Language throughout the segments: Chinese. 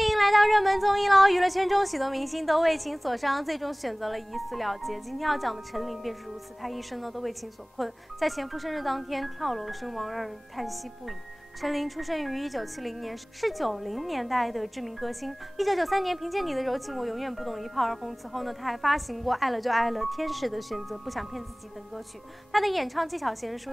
欢迎来到热门综艺喽！娱乐圈中许多明星都为情所伤，最终选择了以死了结。今天要讲的陈琳便是如此，她一生呢都为情所困，在前夫生日当天跳楼身亡，让人叹息不已。陈琳出生于一九七零年，是九零年代的知名歌星。一九九三年，凭借你的柔情，我永远不懂一炮而红。此后呢，她还发行过《爱了就爱了》《天使的选择》《不想骗自己》等歌曲。她的演唱技巧娴熟，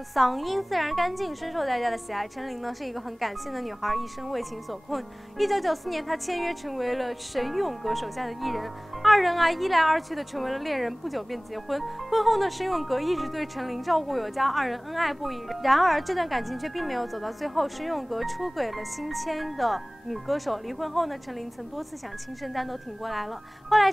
嗓音自然干净，深受大家的喜爱。陈琳呢，是一个很感性的女孩，一生为情所困。一九九四年，她签约成为了沈永阁手下的艺人，二人啊一来二去的成为了恋人，不久便结婚。婚后呢，沈永阁一直对陈琳照顾有加，二人恩爱不已。然而，这段感情却并没有走到最后。申勇阁出轨了新签的女歌手，离婚后呢，陈琳曾多次想轻生，但都挺过来了。后来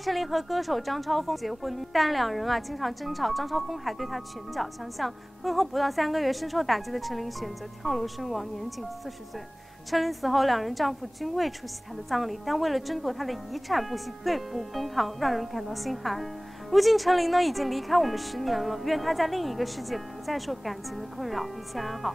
陈琳和歌手张超峰结婚，但两人啊经常争吵，张超峰还对她拳脚相向。婚后不到三个月，深受打击的陈琳选择跳楼身亡，年仅四十岁。陈琳死后，两人丈夫均未出席她的葬礼，但为了争夺她的遗产，不惜对簿公堂，让人感到心寒。如今陈琳呢已经离开我们十年了，愿她在另一个世界不再受感情的困扰，一切安好。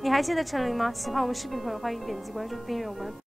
你还记得陈琳吗？喜欢我们视频的朋友，欢迎点击关注、订阅我们。